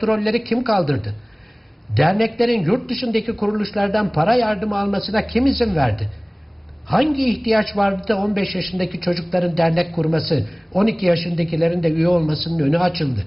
kontrolleri kim kaldırdı? Derneklerin yurt dışındaki kuruluşlardan para yardımı almasına kim izin verdi? Hangi ihtiyaç vardı da 15 yaşındaki çocukların dernek kurması, 12 yaşındakilerin de üye olmasının önü açıldı?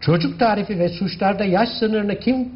Çocuk tarifi ve suçlarda yaş sınırını kim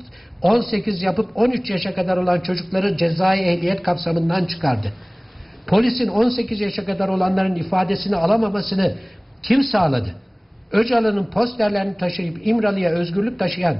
18 yapıp 13 yaşa kadar olan çocukları cezai ehliyet kapsamından çıkardı? Polisin 18 yaşa kadar olanların ifadesini alamamasını kim sağladı? Öcalan'ın posterlerini taşıyıp İmralı'ya özgürlük taşıyan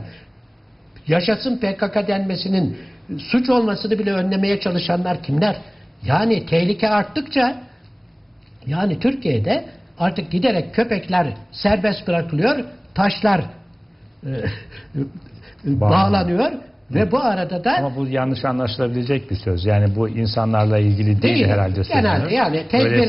yaşasın PKK denmesinin suç olmasını bile önlemeye çalışanlar kimler? Yani tehlike arttıkça yani Türkiye'de artık giderek köpekler serbest bırakılıyor, taşlar e, bağlanıyor ve bu arada da Ama bu yanlış anlaşılabilecek bir söz. Yani bu insanlarla ilgili değil, değil herhalde genelde yani tedbir,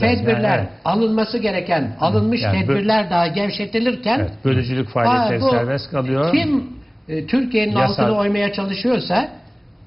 tedbirler Yani, evet. alınması gereken alınmış Yani bö- tedbirler daha gevşetilirken Evet, bölücülük Aa, faaliyetleri bu serbest kalıyor. Kim e, Türkiye'nin Yasal- altını oymaya çalışıyorsa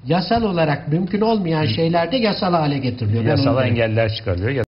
yasal olarak mümkün olmayan şeyler de yasal hale getiriliyor. Yasal engeller çıkarılıyor.